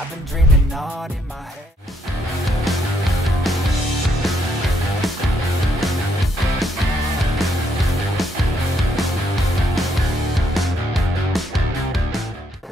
I've been dreaming on in my head.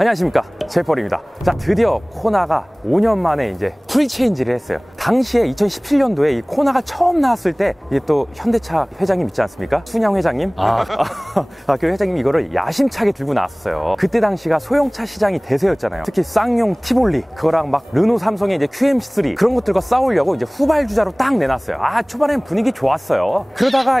안녕하십니까. 제펄입니다. 자 드디어 코나가 5년 만에 이제 full change를 했어요. 당시에 2017년도에 이 코나가 처음 나왔을 때 이게 또 현대차 회장님 있지 않습니까? 순양 회장님? 아. 아, 그 회장님 이거를 야심차게 들고 나왔었어요. 그때 당시가 소형차 시장이 대세였잖아요. 특히 쌍용 티볼리 그거랑 막 르노 삼성의 이제 QM3 그런 것들과 싸우려고 이제 후발주자로 딱 내놨어요. 아 초반엔 분위기 좋았어요. 그러다가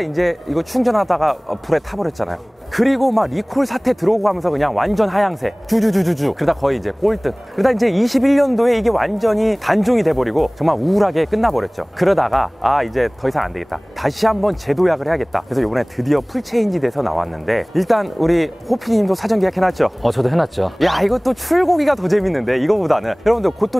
이제 이거 충전하다가 어, 불에 타버렸잖아요 그리고 막 리콜 사태 들어오고 하면서 그냥 완전 하향세. 주주주주주. 그러다 거의 이제 꼴등. 그러다 이제 21년도에 이게 완전히 단종이 돼버리고 정말 우울하게 끝나버렸죠. 그러다가 아 이제 더 이상 안 되겠다 다시 한번 재도약을 해야겠다. 그래서 이번에 드디어 full change 돼서 나왔는데 일단 우리 호피님도 사전 계약해놨죠? 어, 저도 해놨죠. 야 이것도 출고기가 더 재밌는데 이거보다는. 여러분들 곧 또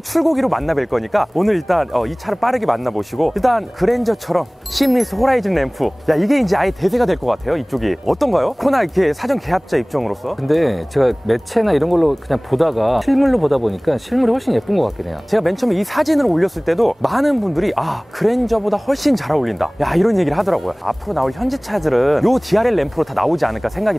출고기로 만나뵐 거니까 오늘 일단 어, 이 차를 빠르게 만나보시고 일단 그랜저처럼 seamless horizon 램프. 야 이게 이제 아예 대세가 될 것 같아요 이쪽이. 어떤가요? 코나 이렇게 사전 계약자 입장으로서? 근데 제가 매체나 이런 걸로 그냥 보다가 실물로 보다 보니까 실물이 훨씬 예쁜 것 같긴 해요. 제가 맨 처음에 이 사진을 올렸을 때도 많은 분들이 아 그랜저보다 훨씬 잘 어울린다. 야 이런 얘기를 하더라고요. 앞으로 나올 현대 차들은 요 DRL 램프로 다 나오지 않을까 생각이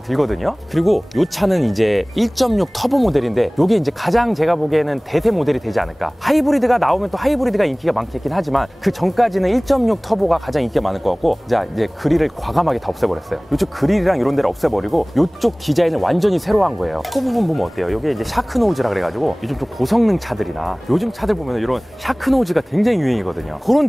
들거든요. 그리고 요 차는 이제 1.6 터보 모델인데 요게 이제 가장 제가 보기에는 대세 모델이 되지 않을까. 하이브리드가 나오면 또 하이브리드가 인기가 많겠긴 하지만 그 전까지는 1.6 터보가 가장 인기가 많을 것 같고 자 이제 그릴을 과감하게 다 없애버렸어요. 요쪽 그릴이랑 이런 데를 없애버리고 요쪽 디자인을 완전히 새로 한 거예요. 코 부분 보면 어때요? 요게 이제 shark nose라 그래가지고 요즘 좀 고성능 차들이나 요즘 차들 보면 이런 shark nose가 굉장히 유행이거든요. 그런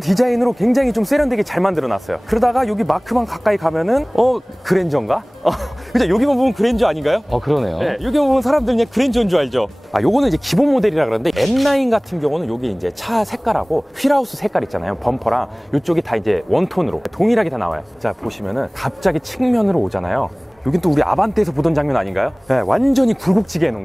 디자인으로 굉장히 좀 세련되게 잘 만들어 놨어요 그러다가 여기 마크만 가까이 가면은 어 그랜저인가? 어, 그죠 여기만 보면 그랜저 아닌가요? 어, 그러네요. 네, 여기 보면 사람들 그냥 그랜저인 줄 알죠? 아, 요거는 이제 기본 모델이라 그러는데 N라인 같은 경우는 요게 이제 차 색깔하고 wheel house 색깔 있잖아요. 범퍼랑 요쪽이 다 이제 one tone으로 동일하게 다 나와요. 자, 보시면은 갑자기 측면으로 오잖아요. 여긴 또 우리 아반떼에서 보던 장면 아닌가요? 네, 완전히 굴곡지게 해놓은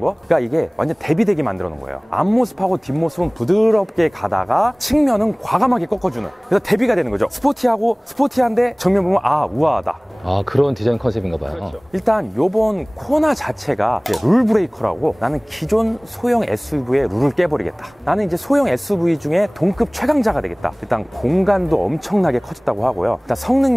거. 그러니까 이게 완전 대비되게 만들어 놓은 거예요. 앞모습하고 뒷모습은 부드럽게 가다가 측면은 과감하게 꺾어주는. 그래서 대비가 되는 거죠. 스포티하고 스포티한데 정면 보면 아 우아하다. 아, 그런 디자인 컨셉인가 봐요. 그렇죠. 일단 요번 코나 자체가 rule breaker라고 나는 기존 소형 SUV의 룰을 깨버리겠다. 나는 이제 소형 SUV 중에 동급 최강자가 되겠다. 일단 공간도 엄청나게 커졌다고 하고요. 일단 성능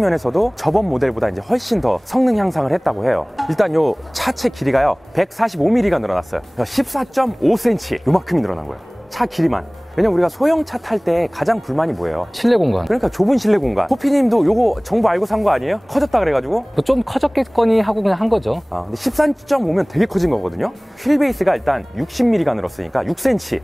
면에서도 저번 모델보다 이제 훨씬 더 성능 향상을 했다고 해요. 일단 요 차체 길이가요 145mm가 늘어났어요. 14.5cm 요만큼이 늘어난 거예요. 차 길이만. 왜냐면 우리가 소형차 탈 때 가장 불만이 뭐예요? 실내 공간. 그러니까 좁은 실내 공간. 호피님도 요거 정보 알고 산 거 아니에요? 커졌다 그래가지고 뭐 좀 커졌겠거니 하고 그냥 한 거죠. 아, 근데 13.5면 되게 커진 거거든요. 휠 베이스가 일단 60mm가 늘었으니까 6cm.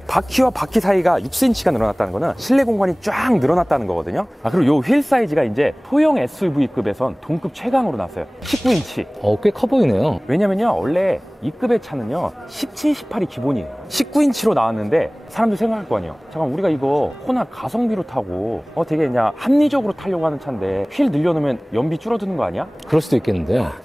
바퀴와 바퀴 사이가 6cm가 늘어났다는 거는 실내 공간이 쫙 늘어났다는 거거든요. 아, 그리고 요 휠 사이즈가 이제 소형 SUV급에선 동급 최강으로 났어요. 19인치. 어, 꽤 커 보이네요. 왜냐면요, 원래 이 급의 차는요, 17, 18이 기본이에요. 19인치로 나왔는데, 사람들 생각할 거 아니에요. 잠깐, 우리가 이거 코나 가성비로 타고, 어, 되게 그냥 합리적으로 타려고 하는 차인데, 휠 늘려놓으면 연비 줄어드는 거 아니야? 그럴 수도 있겠는데요.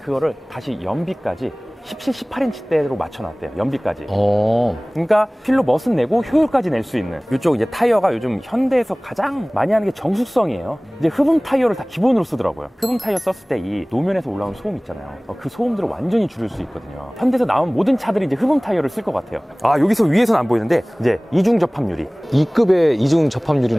그거를 다시 연비까지 17, 18인치대로 맞춰놨대요. 연비까지. 어, 그러니까 휠로 멋은 내고 효율까지 낼 수 있는 이쪽 이제 타이어가 요즘 현대에서 가장 많이 하는 게 정숙성이에요. 이제 흡음 타이어를 다 기본으로 쓰더라고요. 흡음 타이어 썼을 때 이 노면에서 올라오는 소음 있잖아요. 어, 그 소음들을 완전히 줄일 수 있거든요. 현대에서 나온 모든 차들이 이제 흡음 타이어를 쓸 것 같아요. 아 여기서 위에서는 안 보이는데 이제 이중 접합유리 2급의 이중 접합률이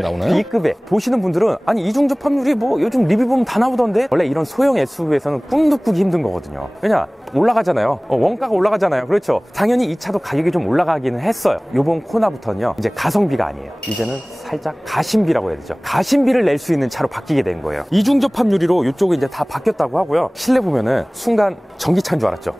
나오나요? 이급에 보시는 분들은 아니 이중 접합률이 뭐 요즘 리뷰 보면 다 나오던데 원래 이런 소형 SUV에서는 꿈도 꾸기 힘든 거거든요. 왜냐 올라가잖아요. 어, 원가가 올라가잖아요. 그렇죠. 당연히 이 차도 가격이 좀 올라가기는 했어요. 요번 코나부터는요. 이제 가성비가 아니에요. 이제는 살짝 가심비라고 해야 되죠. 가심비를 낼 수 있는 차로 바뀌게 된 거예요. 이중 접합률이로 이쪽은 이제 다 바뀌었다고 하고요. 실내 보면은 순간 전기차인 줄 알았죠.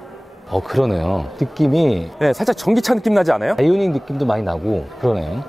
어, 그러네요. 느낌이 네, 살짝 전기차 느낌 나지 않아요? 아이오닉 느낌도 많이 나고 그러네요.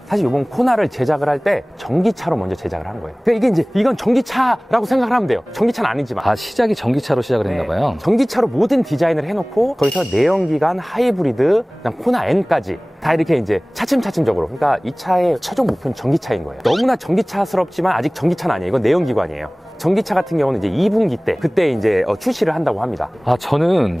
사실 이번 코나를 제작을 할 때 전기차로 먼저 제작을 한 거예요. 그러니까 이게 이제 이건 전기차라고 생각을 하면 돼요. 전기차는 아니지만. 아, 시작이 전기차로 시작을 했나 봐요. 네. 전기차로 모든 디자인을 해놓고 거기서 내연기관 하이브리드, 그다음 코나 N까지 다 이렇게 이제 차츰차츰적으로. 그러니까 이 차의 최종 목표는 전기차인 거예요. 너무나 전기차스럽지만 아직 전기차는 아니에요. 이건 내연기관이에요. 전기차 같은 경우는 이제 2분기 때 그때 이제 어, 출시를 한다고 합니다. 아 저는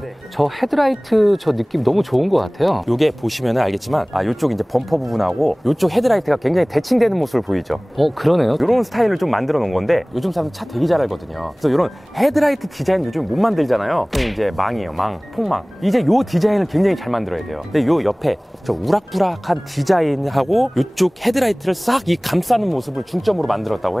네. 저 헤드라이트 저 느낌 너무 좋은 것 같아요. 요게 보시면 알겠지만 아 요쪽 이제 범퍼 부분하고 요쪽 헤드라이트가 굉장히 대칭되는 모습을 보이죠. 어 그러네요. 이런 스타일을 좀 만들어 놓은 건데 요즘 사람 차 되게 잘 알거든요. 그래서 이런 헤드라이트 디자인 요즘 못 만들잖아요. 그럼 이제 망이에요, 망, 폭망. 이제 요 디자인을 굉장히 잘 만들어야 돼요. 근데 요 옆에 저 우락부락한 디자인하고 요쪽 헤드라이트를 싹 이 감싸는 모습을 중점으로 만들었다고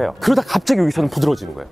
해요. 그러다 갑자기 여기서는 부드러워지는 거예요.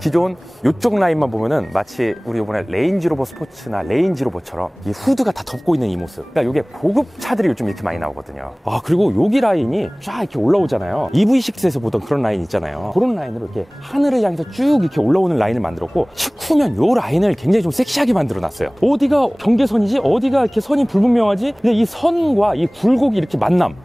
기존 요쪽 라인만 보면은 마치 우리 이번에 레인지로버 스포츠나 레인지로버처럼 이 후드가 다 덮고 있는 이 모습. 그러니까 이게 고급 차들이 요즘 이렇게 많이 나오거든요. 아 그리고 여기 라인이 쫙 이렇게 올라오잖아요. EV6에서 보던 그런 라인 있잖아요. 그런 라인으로 이렇게 하늘을 향해서 쭉 이렇게 올라오는 라인을 만들었고 측후면 요 라인을 굉장히 좀 섹시하게 만들어놨어요. 어디가 경계선이지? 어디가 이렇게 선이 불분명하지? 근데 이 선과 이 굴곡이 이렇게 만남.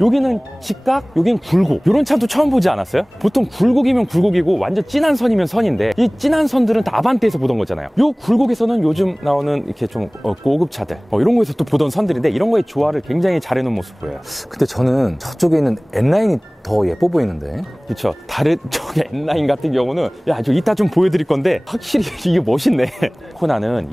여기는 직각, 여기는 굴곡. 이런 차도 처음 보지 않았어요? 보통 굴곡이면 굴곡이고 완전 진한 선이면 선인데 이 진한 선들은 다 아반떼에서 보던 거잖아요. 요 굴곡에서는 요즘 나오는 이렇게 좀 어, 고급 차들 어, 이런 거에서 또 보던 선들인데 이런 거의 조화를 굉장히 잘해놓은 모습 보여요. 근데 저는 저쪽에 있는 N9이 더 예뻐 보이는데. 그렇죠. 다른 저기 N9 같은 경우는 야, 저 이따 좀 보여드릴 건데 확실히 이게 멋있네. 코나는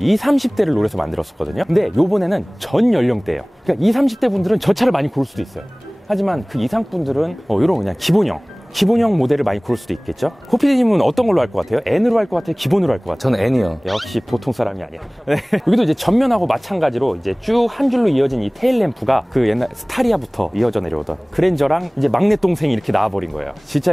2, 30대를 노려서 만들었었거든요. 근데 요번에는 전 연령대예요. 그러니까 2, 30대 분들은 저 차를 많이 고를 수도 있어요. 하지만 그 이상 분들은 어, 이런 그냥 기본형. 기본형 모델을 많이 고를 수도 있겠죠. 코피디님은 어떤 걸로 할 것 같아요? N으로 할 것 같아요? 기본으로 할 것 같아요? 저는 N이요. 역시 보통 사람이 아니야. 네. 여기도 이제 전면하고 마찬가지로 이제 쭉 한 줄로 이어진 이 tail lamp가 그 옛날 스타리아부터 이어져 내려오던 그랜저랑 이제 막내 동생이 이렇게 나와버린 거예요. 진짜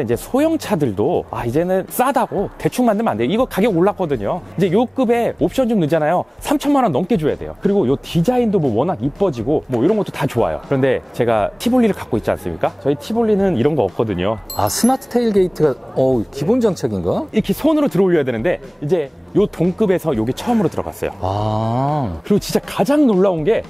이제 소형차들도 아 이제는 싸다고 대충 만들면 안 돼요. 이거 가격 올랐거든요. 이제 요 급에 옵션 좀 넣잖아요. 3천만 원 넘게 줘야 돼요. 그리고 요 디자인도 뭐 워낙 이뻐지고 뭐 이런 것도 다 좋아요. 그런데 제가 티볼리를 갖고 있지 않습니까? 저희 티볼리는 이런 거 없거든요. 아 스마트 tailgate가 어 기본 장착인가? 이렇게 손으로 들어 올려야 되는데 이제 요 동급에서 요게 처음으로 들어갔어요. 아, 그리고 진짜 가장 놀라운 게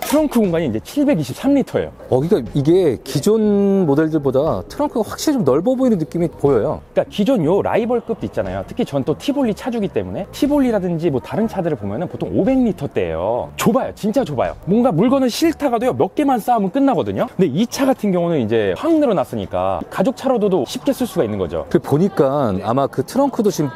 트렁크 공간이 이제 723리터예요. 어, 그러니까 이게 기존 모델들보다 트렁크가 확실히 좀 넓어 보이는 느낌이 보여요. 그러니까 기존 요 라이벌급도 있잖아요. 특히 전 또 티볼리 차주기 때문에 티볼리라든지 뭐 다른 차들을 보면은 보통 500리터대예요. 좁아요. 진짜 좁아요. 뭔가 물건을 실타가도요 몇 개만 쌓으면 끝나거든요. 근데 이 차 같은 경우는 이제 확 늘어났으니까 가족 차로도 쉽게 쓸 수가 있는 거죠. 그 보니까 아마 그 트렁크도 지금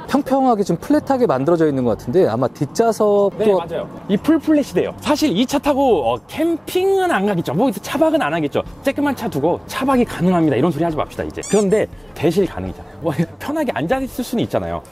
평평하게 좀 플랫하게 만들어져 있는 것 같은데 아마 뒷좌석도 네 맞아요. 이 풀플랫이 돼요. 사실 이 차 타고 어, 캠핑은 안 가겠죠. 뭐 차박은 안 하겠죠. 쬐끄만 차 두고 차박이 가능합니다. 이런 소리 하지 맙시다 이제. 그런데 대실 가능이잖아요. 뭐, 편하게 앉아 있을 수는 있잖아요.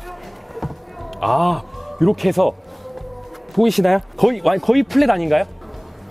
아 이렇게 해서 보이시나요? 거의 와, 거의 flat 아닌가요?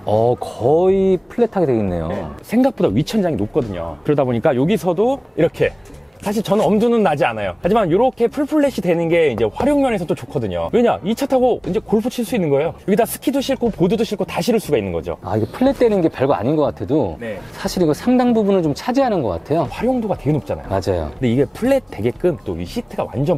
어 거의 flat하게 되어 있네요. 생각보다 위천장이 높거든요. 그러다 보니까 여기서도 이렇게 사실 저는 엄두는 나지 않아요. 하지만 이렇게 full flat이 되는 게 이제 활용면에서 또 좋거든요. 왜냐? 이 차 타고 이제 골프 칠 수 있는 거예요. 여기다 스키도 싣고 보드도 싣고 다 실을 수가 있는 거죠. 아 이게 flat 되는 게 별거 아닌 것 같아도 네. 사실 이거 상당 부분을 좀 차지하는 것 같아요. 활용도가 되게 높잖아요. 맞아요. 근데 이게 flat 되게끔 또 이 시트가 완전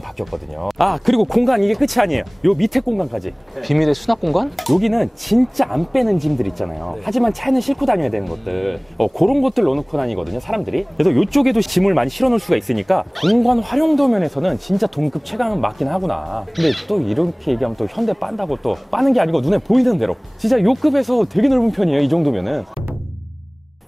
바뀌었거든요. 아, 그리고 공간 이게 끝이 아니에요. 요 밑에 공간까지. 비밀의 수납 공간? 여기는 진짜 안 빼는 짐들 있잖아요. 하지만 차에는 싣고 다녀야 되는 것들. 어, 그런 것들 넣어놓고 다니거든요, 사람들이. 그래서 이쪽에도 짐을 많이 실어놓을 수가 있 으니까 공간 활용도 면에서는 진짜 동급 최강은 맞긴 하구나. 근데 또 이렇게 얘기하면 또 현대 빤다고 또 빠는 게 아니고 눈에 보이는 대로. 진짜 요 급에서 되게 넓은 편이에요, 이 정도면은.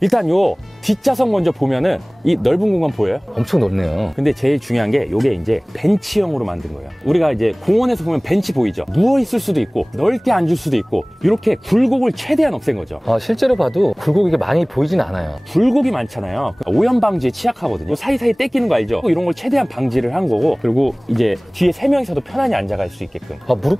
일단 요 뒷좌석 먼저 보면은 이 넓은 공간 보여요? 엄청 넓네요. 근데 제일 중요한 게 이게 이제 벤치형으로 만든 거예요. 우리가 이제 공원에서 보면 벤치 보이죠? 누워 있을 수도 있고 넓게 앉을 수도 있고 이렇게 굴곡을 최대한 없앤 거죠. 아, 실제로 봐도 굴곡이 많이 보이진 않아요. 굴곡이 많잖아요. 오염 방지에 취약하거든요. 사이사이 떼끼는 거 알죠? 이런 걸 최대한 방지를 한 거고 그리고 이제 뒤에 세 명이서도 편안히 앉아갈 수 있게끔. 아, 무릎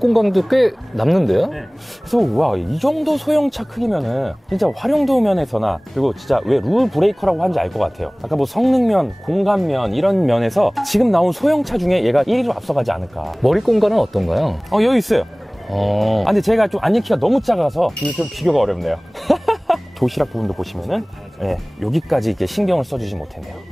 공간도 꽤 남는데요? 그래서 와 이 정도 소형차 크기면은 진짜 활용도 면에서나 그리고 진짜 왜 룰 브레이커라고 하는지 알 것 같아요. 아까 뭐 성능면, 공간면 이런 면에서 지금 나온 소형차 중에 얘가 1위로 앞서가지 않을까. 머리 공간은 어떤가요? 어 여기 있어요. 어, 아, 근데 제가 좀 안녕 키가 너무 작아서 이게 좀 비교가 어렵네요. 도시락 부분도 보시면은 예, 여기까지 이렇게 신경을 써주지 못했네요.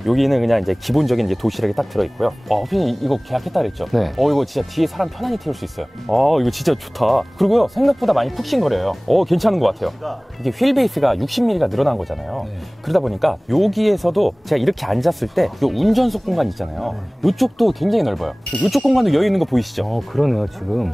여기는 그냥 이제 기본적인 이제 도시락이 딱 들어 있고요. 와, 어피님 이거 계약했다 그랬죠? 네. 어, 이거 진짜 뒤에 사람 편안히 태울 수 있어요. 아, 이거 진짜 좋다. 그리고요, 생각보다 많이 푹신거려요. 어, 괜찮은 것 같아요. 이게 휠 베이스가 60mm가 늘어난 거잖아요. 네. 그러다 보니까 여기에서도 제가 이렇게 앉았을 때 이 운전석 공간 있잖아요. 이쪽도 굉장히 넓어요. 이쪽 공간도 여유 있는 거 보이시죠? 어, 그러네요, 지금.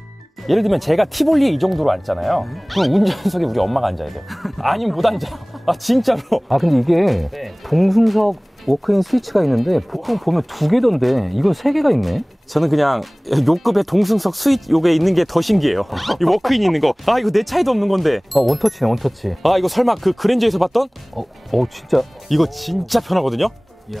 예를 들면 제가 티볼리에 이 정도로 앉잖아요. 그럼 운전석에 우리 엄마가 앉아야 돼요. 아니면 못 앉아요. 아 진짜로. 아, 근데 이게 네. 동승석 walk-in 스위치가 있는데 보통 보면 두 개던데 이건 세 개가 있네. 저는 그냥 요급의 동승석 스윗 요게 있는 게 더 신기해요. 이 walk-in 있는 거. 아 이거 내 차에도 없는 건데. 아 원터치네 원터치. 아 이거 설마 그 그랜저에서 봤던? 어, 어 진짜. 이거 진짜 편하거든요. 이야.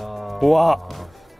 와.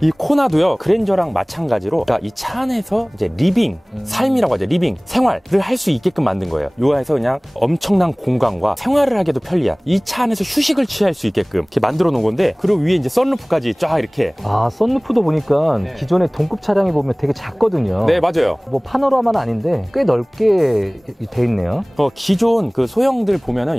이 코나도요 그랜저랑 마찬가지로 그러니까 이 차 안에서 이제 living 음. 삶이라고 하죠 living 생활을 할 수 있게끔 만든 거예요 요에서 그냥 엄청난 공간과 생활을 하기도 편리한 이 차 안에서 휴식을 취할 수 있게끔 이렇게 만들어 놓은 건데 그리고 위에 이제 썬루프까지 쫙 이렇게 아 썬루프도 보니까 네. 기존의 동급 차량에 보면 되게 작거든요. 네 맞아요 뭐 파노라마는 아닌데 꽤 넓게 돼 있네요. 어, 기존 그 소형들 보면은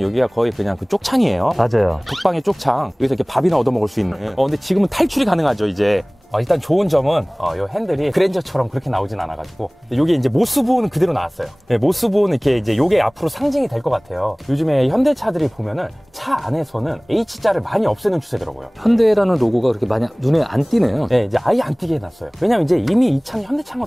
여기가 거의 그냥 그 쪽창이에요 맞아요. 독방의 쪽창 여기서 이렇게 밥이나 얻어 먹을 수 있는 어 근데 지금은 탈출이 가능하죠 이제 어, 일단 좋은 점은 어, 요 핸들이 그랜저처럼 그렇게 나오진 않아가지고 요게 이제 모스보호는 그대로 나왔어요 네, 모스보호는 이렇게 이제 요게 앞으로 상징이 될 것 같아요 요즘에 현대차들이 보면은 차 안에서는 H자를 많이 없애는 추세더라고요 현대라는 로고가 그렇게 많이 눈에 안 띄네요. 네, 이제 아예 안 띄게 해놨어요. 왜냐면 이제 이미 이 차는 현대차인 거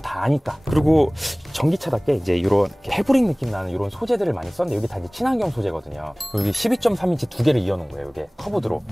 다 아니까. 그리고 전기차답게 이제 이런 패브릭 느낌 나는 이런 소재들을 많이 썼는데 여기 다 이제 친환경 소재거든요. 여기 12.3인치 두 개를 이어놓은 거예요, 이게. curved로.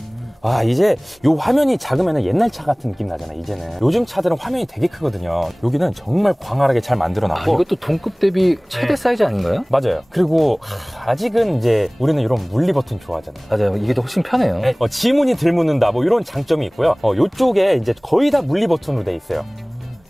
아, 이제 요 화면이 작으면 옛날 차 같은 느낌 나잖아, 이제는. 요즘 차들은 화면이 되게 크거든요. 여기는 정말 광활하게 잘 만들어 아, 놨고. 이것도 동급 대비 최대 네. 사이즈 아닌가요? 맞아요. 그리고 하, 아직은 이제 우리는 이런 물리 버튼 좋아하잖아요. 맞아요. 이게 더 훨씬 편해요. 어, 지문이 덜 묻는다 뭐 이런 장점이 있고요. 어, 요쪽에 이제 거의 다 물리 버튼으로 돼 있어요.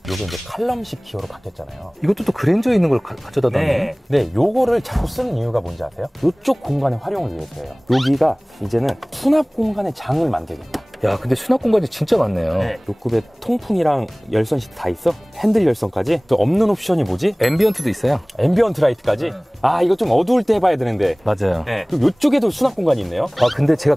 요게 이제 칼럼식 기어로 바뀌었잖아요. 이것도 또 그랜저에 있는 걸 가, 져다 놨네. 네, 요거를 자꾸 쓰는 이유가 뭔지 아세요? 요쪽 공간의 활용을 위해서예요. 여기가 이제는 수납 공간의 장을 만들겠다. 야, 근데 수납 공간이 진짜 많네요. 요급에 통풍이랑 열선 시트 다 있어? 핸들 열선까지? 그 없는 옵션이 뭐지? ambient도 있어요. ambient light까지? 아, 이거 좀 어두울 때 해봐야 되는데. 맞아요. 그리고 요쪽에도 수납 공간이 있네요. 아 근데 제가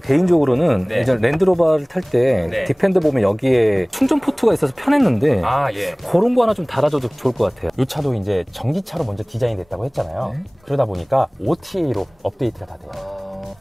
개인적으로는 네. 예전 랜드로버를 탈때 네. 디펜더 보면 여기에 충전 포트가 있어서 편했는데 아, 예. 그런 거 하나 좀 달아줘도 좋을 것 같아요. 요 차도 이제 전기차로 먼저 디자인 됐다고 했잖아요. 네. 그러다 보니까 OTA로 업데이트가 다 돼요.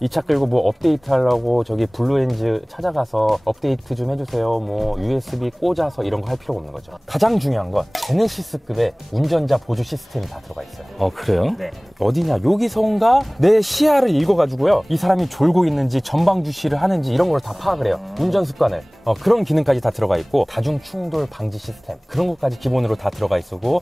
이 차 끌고 뭐 업데이트 하려고 저기 블루핸즈 찾아가서 업데이트 좀 해주세요. 뭐 USB 꽂아서 이런 거 할 필요가 없는 거죠. 가장 중요한 건 제네시스급의 운전자 보조 시스템이 다 들어가 있어요. 어 그래요? 네. 어디냐? 여기서인가? 내 시야를 읽어가지고요. 이 사람이 졸고 있는지 전방 주시를 하는지 이런 걸 다 파악을 해요. 운전 습관을. 어, 그런 기능까지 다 들어가 있고 다중 충돌 방지 시스템. 그런 것까지 기본으로 다 들어가 있고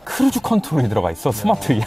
cruise control이 들어가 있어. 스마트. 야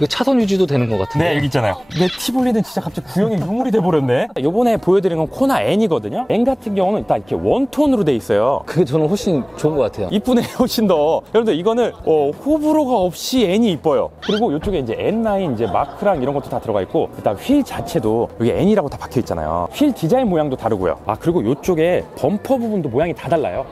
이거 차선 유지도 되는 것 같은데. 네, 여기 있잖아요. 내 티볼리는 진짜 갑자기 구형이 유물이 돼버렸네. 요번에 보여드린 건 코나 N이거든요. N 같은 경우는 딱 이렇게 one tone으로 돼 있어요. 그게 저는 훨씬 좋은 것 같아요. 이쁘네, 훨씬 더. 여러분들, 이거는, 어, 호불호가 없이 N이 이뻐요. 그리고 이쪽에 이제 N9 이제 마크랑 이런 것도 다 들어가 있고, 일단 휠 자체도 여기 N이라고 다 박혀 있잖아요. 휠 디자인 모양도 다르고요. 아, 그리고 이쪽에 범퍼 부분도 모양이 다 달라요.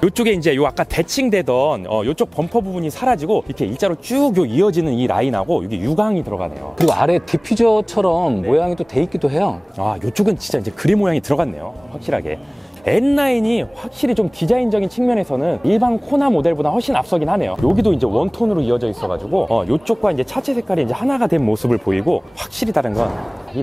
이쪽에 이제 요 아까 대칭되던, 어, 요쪽 범퍼 부분이 사라지고, 이렇게 일자로 쭉 요 이어지는 이 라인하고, 이게 유광 이 들어가네요. 그리고 아래 디퓨저처럼 모양이 또 돼 있기도 해요. 아, 요쪽은 진짜 이제 그릴 모양이 들어갔네요. 확실하게. N9이 확실히 좀 디자인적인 측면에서는 일반 코나 모델보다 훨씬 앞서긴 하네요. 여기도 이제 one tone으로 이어져 있어가지고, 어, 요쪽과 이제 차체 색깔이 이제 하나가 된 모습을 보이고, 확실히 다른 건 이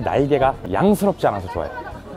날개가 양카스럽지 않아서 좋아요.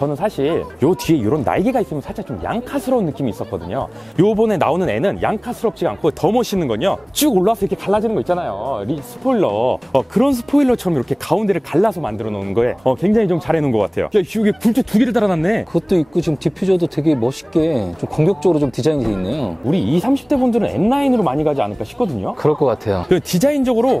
저는 사실 요 뒤에 이런 날개가 있으면 살짝 좀 양카스러운 느낌이 있었거든요. 요번에 나오는 애는 양카스럽지가 않고 더 멋있는 건요. 쭉 올라와서 이렇게 갈라지는 거 있잖아요. rear 스포일러. 어, 그런 스포일러처럼 이렇게 가운데를 갈라서 만들어 놓은 거에 어, 굉장히 좀 잘해 놓은 것 같아요. 야, 이게 굴뚝 두 개를 달아놨네. 그것도 있고 지금 디퓨저도 되게 멋있게 좀 공격적으로 좀 디자인이 돼 있네요. 우리 20, 30대 분들은 N9으로 많이 가지 않을까 싶거든요. 그럴 것 같아요. 그 디자인적으로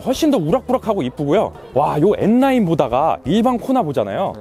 훨씬 더 우락부락하고 이쁘고요. 와, 요 N9 보다가 일반 코나 보잖아요.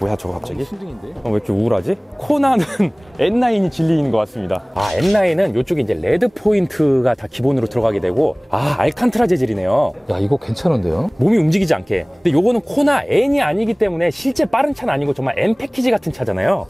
뭐야, 저거 갑자기? 순둥인데? 어, 왜 이렇게 우울하지? 코나는 N9이 진리인 것 같습니다. 아, N9은 이쪽에 이제 red 포인트가 다 기본으로 들어가게 되고, 아, 알칸트라 재질이네요. 야 이거 괜찮은데요? 몸이 움직이지 않게. 근데 요거는 코나 N이 아니기 때문에 실제 빠른 차는 아니고 정말 N 패키지 같은 차잖아요.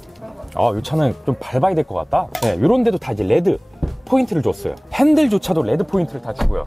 아, 이 차는 좀 밟아야 될 것 같다. 네, 요런 데도 다 이제 red 포인트를 줬어요. 핸들조차도 red 포인트를 다 주고요.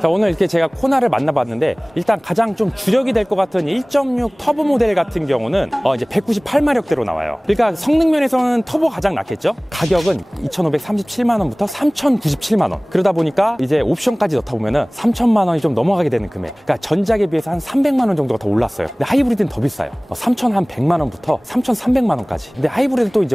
자, 오늘 이렇게 제가 코나를 만나봤는데, 일단 가장 좀 주력이 될 것 같은 1.6 터보 모델 같은 경우는, 어, 이제 198마력대로 나와요. 그러니까 성능 면에서는 터보 가장 낫겠죠? 가격은 2,537만 원부터 3,097만 원. 그러다 보니까 이제 옵션까지 넣다 보면은 3천만원이 좀 넘어가게 되는 금액. 그러니까 전작에 비해서 한 300만 원 정도가 더 올랐어요. 근데 하이브리드는 더 비싸요. 3,100만 원부터 3,300만 원까지. 근데 하이브리드는 또 이제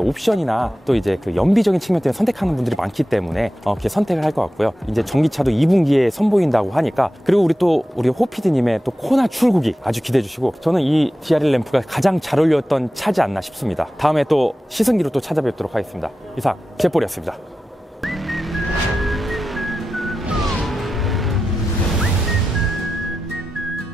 옵션이나 또 이제 그 연비적인 측면 때문에 선택하는 분들이 많기 때문에, 어, 이렇게 선택을 할 것 같고요. 이제 전기차도 2분기에 선보인 보인다고 하니까 그리고 우리 또 우리 호피디님의 또 코나 출국이 아주 기대해 주시고 저는 이 DRL 램프가 가장 잘 어울렸던 차지 않나 싶습니다. 다음에 또 시승기로 또 찾아뵙도록 하겠습니다. 이상 제볼이었습니다.